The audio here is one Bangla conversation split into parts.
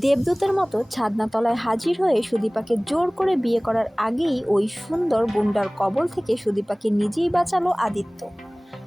দেবদূতের মতো ছাদনাতলায় হাজির হয়ে সুদীপাকে জোর করে বিয়ে করার আগেই ওই সুন্দর গুন্ডার কবল থেকে সুদীপাকে নিজেই বাঁচালো আদিত্য।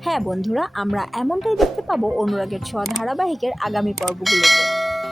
হ্যাঁ বন্ধুরা, আমরা এমনটাই দেখতে পাবো অনুরাগের ছোঁয়া ধারাবাহিকের আগামী পর্বগুলোতে।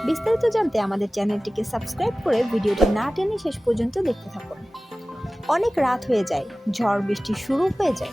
বিস্তারিত জানতে আমাদের চ্যানেলটিকে সাবস্ক্রাইব করে ভিডিওটি না টেনে শেষ পর্যন্ত দেখতে থাকুন। অনেক রাত হয়ে যায়, ঝড় বৃষ্টি শুরু হয়ে যায়।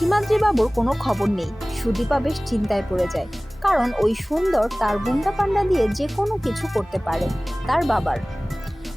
হিমাদ্রি বাবুর কোনো খবর নেই, সুদীপা বেশ চিন্তায় পড়ে যায়। কারণ ওই সুন্দর তার বুন্দা পান্ডা দিয়ে যে কোনো কিছু করতে পারে, তার বাবার।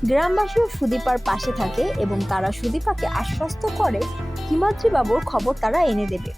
গ্রামবাসীও সুদীপার পাশে থাকে এবং তারা সুদীপাকে আশ্বস্ত করে হিমাদ্রি বাবুর খবর তারা এনে দেবে।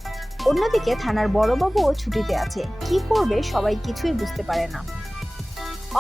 অন্যদিকে থানার বড়বাবুও ছুটিতে আছে। কি করবে সবাই কিছুই বুঝতে পারে না।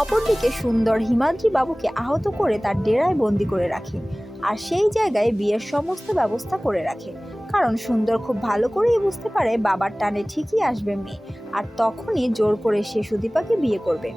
অপরদিকে সুন্দর হিমাদ্রি বাবুকে আহত করে তার ডেরায় বন্দি করে রাখে আর সেই জায়গায় বিয়ের সমস্ত ব্যবস্থা করে রাখে। কারণ সুন্দর খুব ভালো করেই বুঝতে পারে বাবার টানে ঠিকই আসবে মেয়ে আর তখনই জোর করে সে সুদীপাকে বিয়ে করবে।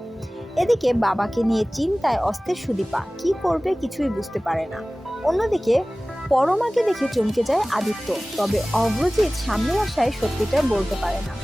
এদিকে বাবাকে নিয়ে চিন্তায় অস্থির সুদীপা কি করবে কিছুই বুঝতে পারে না। অন্যদিকে পরমাকে দেখে চমকে যায় আদিত্য, তবে অগ্রজিৎ সামনে আসায় সত্যিটা বলতে পারে না।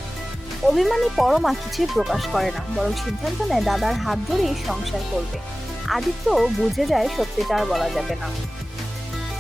অভিমানী পরমা কিছুই প্রকাশ করে না, বরং সিদ্ধান্ত নেয় দাদার হাত ধরেই সংসার করবে। আদিত্য বুঝে যায় সত্যিটা আর বলা যাবে না।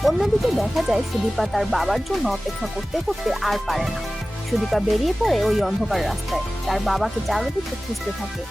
অন্যদিকে দেখা যায় সুদীপা তার বাবার জন্য অপেক্ষা করতে করতে আর পারে না। সুদীপা বেরিয়ে পড়ে ওই অন্ধকার রাস্তায়। তার বাবাকে চারিদিকে খুঁজতে থাকে।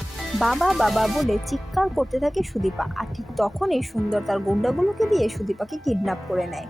বাবা বাবা বলে চিৎকার করতে থাকে সুদীপা, আর ঠিক তখনই সুন্দর তার গুন্ডাগুলোকে দিয়ে সুদীপাকে কিডন্যাপ করে নেয়।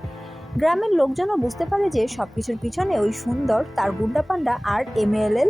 গ্রামের লোকজনও বুঝতে পারে যে সবকিছুর পিছনে ওই সুন্দর, তার গুন্ডা পান্ডা আর এমএলএল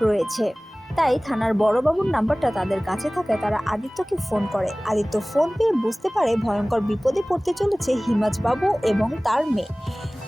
রয়েছে। তাই থানার বড়বাবুর নাম্বারটা তাদের কাছে থাকায় তারা আদিত্যকে ফোন করে। আদিত্য ফোন পেয়ে বুঝতে পারে ভয়ঙ্কর বিপদে পড়তে চলেছে হিমাজবাবু এবং তার মেয়ে।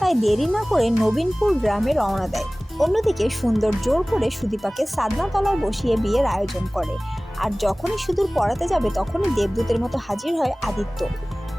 তাই দেরি না করে নবীনপুর গ্রামে রওনা দেয়। অন্যদিকে সুন্দর জোর করে সুদীপাকে সাদনাতলায় বসিয়ে বিয়ের আয়োজন করে। আর যখনই সুদূর পড়াতে যাবে তখনই দেবদূতের মতো হাজির হয় আদিত্য।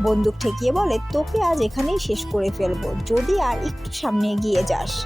বন্দুক ঠেকিয়ে বলে, তোকে আজ এখানেই শেষ করে ফেলব। যদি আর একটু সামনে এগিয়ে যাস।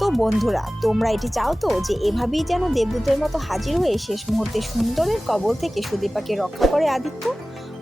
তো বন্ধুরা, তোমরা এটি চাও তো যে এভাবেই যেন দেবদূতের মতো হাজির হয়ে শেষ মুহূর্তে সুন্দরের কবল থেকে সুদীপাকে রক্ষা করে আদিত্য?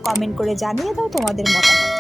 কমেন্ট করে জানিয়ে দাও তোমাদের মতামত।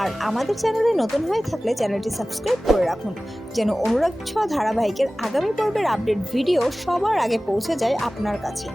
আর আমাদের চ্যানেলে নতুন হয়ে থাকলে চ্যানেলটি সাবস্ক্রাইব করে রাখুন, যেন অনুরাগ ছোঁয়া ধারাবাহিকের আগামী পর্বের আপডেট ভিডিও সবার আগে পৌঁছে যায় আপনার কাছে।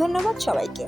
ধন্যবাদ সবাইকে।